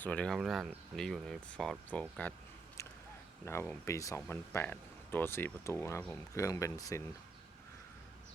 สวัสดีครับทุกท่านวันนี้อยู่ใน Ford Focus นะครับผมปี 2008 ตัว 4 ประตูนะครับผมเครื่องเบนซิน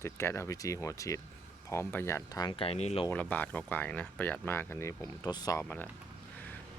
ติดแก๊ส LPG หัวฉีด พร้อมประหยัดทางไกลนี่โลละบาทกว่าๆนะ ประหยัดมากคันนี้ผมทดสอบมาแล้ว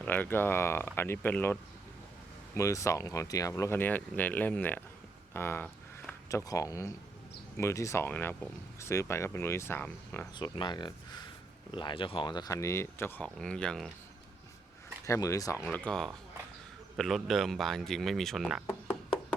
แล้วก็อันนี้เป็นรถมือสองของจริงครับ รถคันนี้ในเล่มเนี่ยเจ้าของมือที่สองนะครับผม ซื้อไปก็เป็นมือที่สามนะส่วนมากหลายเจ้าของแต่คันนี้เจ้าของยัง ค่มือที่สองแล้วก็เป็นรถเดิมบางจริงไม่มีชนหนัก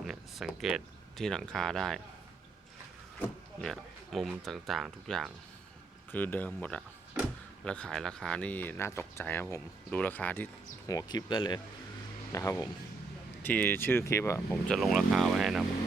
เนี่ยสังเกตที่หลังคาได้เนี่ยมุมต่างๆทุกอย่างคือเดิมหมดอะแล้วขายราคานี่น่าตกใจครับผมดูราคาที่หัวคลิปได้เลยนะครับผมที่ชื่อคลิปอะผมจะลงราคาไว้ให้นะผม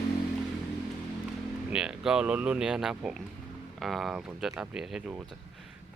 เนี่ยก็รถรุ่นนี้นะผมอ่าผมจะอัปเดตให้ดู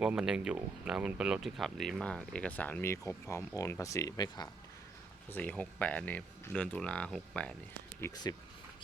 ว่ามันยังอยู่นะมันเป็นรถที่ขับดีมาก เอกสารมีครบพร้อมโอนภาษีไม่ขาดภาษี68เนี่ยเดือนตุลา68นี่อีก10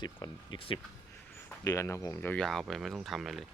10กว่าอีก10เดือนนะผมยาวๆไปไม่ต้องทำอะไรเลย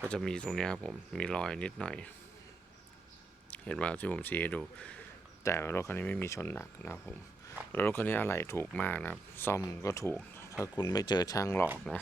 ก็จะมีตรงเนี้ยครับผมมีรอยนิดหน่อย เห็นว่าที่ผมชี้ให้ดู แต่รถคันนี้ไม่มีชนหนักนะครับผมรถคันนี้อะไหล่ถูกมากนะครับ ซ่อมก็ถูก ถ้าคุณไม่เจอช่างหลอกนะ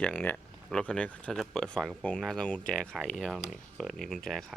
อย่างเนี้ย รถคันนี้ถ้าจะเปิดฝากระโปรงหน้าต้องกุญแจไขใช่ไหมนี่เปิดนี่กุญแจไข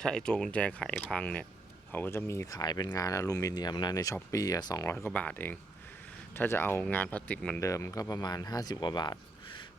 ถ้าไอตัวกุญแจไขพังเนี่ยเขาก็จะมีขายเป็นงานอลูมิเนียมนะในช้อปปี้อะสองร้อยกว่าบาทเอง ถ้าจะเอางานพลาสติกเหมือนเดิมก็ประมาณ50กว่าบาท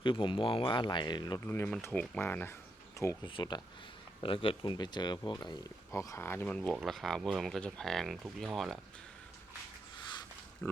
คือผมมองว่าอะไหล่รถรุ่นนี้มันถูกมากนะ ถูกสุดๆอะแต่ถ้าเกิดคุณไปเจอพวกไอ้พ่อค้าที่มันบวกราคาเวอร์มันก็จะแพงทุกยี่ห้อแหละ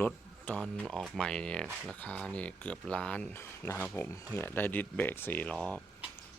รถ ตอนออกใหม่เนี่ยราคาเนี่ยเกือบล้านนะครับผมเนี่ยได้ดิสเบรกสี่ล้อ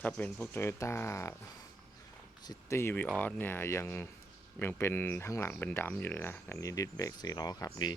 ถ้าเป็นพวก Toyota City v ีออสเนี่ยยังยังเป็นข้างหลังเป็นดัมอยู่เลยนะ อันนี้ดิสเบรกสี่ล้อขับดี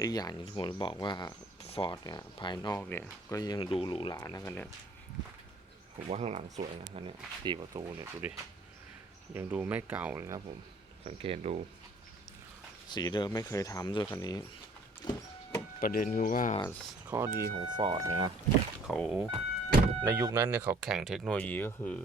อีกอย่างอย่างที่ผมจะบอกว่า Ford เนี่ยภายนอกเนี่ยก็ยังดูหรูหรานะคันเนี้ยผมว่าข้างหลังสวยนะคันเนี้ยตีประตูเนี่ยดูดิยังดูไม่เก่าเลยนะผมสังเกตดู สีเดิมไม่เคยทำด้วยคันนี้ ประเด็นคือว่าข้อดีของ Ford เนี่ยนะเขาในยุคนั้นเนี่ยเขาแข่งเทคโนโลยีก็คือ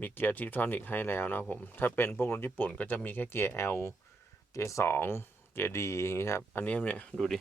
มีเกียร์ทิปทรอนิกให้แล้วนะผม ถ้าเป็นพวกรถญี่ปุ่นก็จะมีแค่เกียร์ L เกียร์สองเกียร์ดีอย่างนี้ครับ อันนี้เนี่ยดูดิ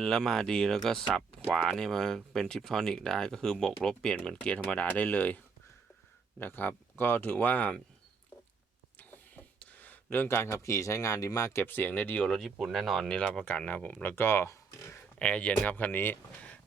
N แล้วมาดีแล้วก็สับขวาเนี่ยมาเป็นทิปทรอนิกได้ก็คือบวกลบเปลี่ยนเหมือนเกียร์ธรรมดาได้เลยนะครับ ก็ถือว่า เรื่องการขับขี่ใช้งานดีมากเก็บเสียงได้ดีกว่ารถญี่ปุ่นแน่นอนนี่รับประกันนะครับผมแล้วก็แอร์เย็นครับคันนี้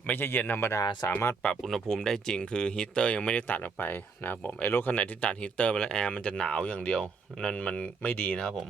ไม่ใช่เย็นธรรมดาสามารถปรับอุณหภูมิได้จริงคือฮีเตอร์ยังไม่ได้ตัดออกไปนะครับผมไอ้รถคันไหนที่ตัดฮีเตอร์ไปแล้วแอร์มันจะหนาวอย่างเดียวนั่นมันไม่ดีนะครับผม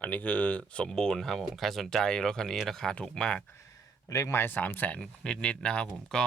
อันนี้คือสมบูรณ์ครับผมใครสนใจรถคันนี้ราคาถูกมาก เลขไม้สามแสนนิดๆนะครับผมก็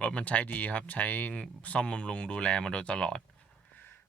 รถมันใช้ดีครับใช้ซ่อมบำรุงดูแลมาโดยตลอด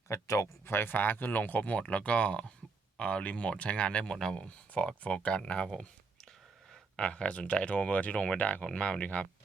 กระจกไฟฟ้าขึ้นลงครบหมด แล้วก็รีโมทใช้งานได้หมดครับผมฟอร์ดโฟกัสนะครับผมอะใครสนใจโทรเบอร์ที่ลงไว้ได้ขอบคุณมากดีครับ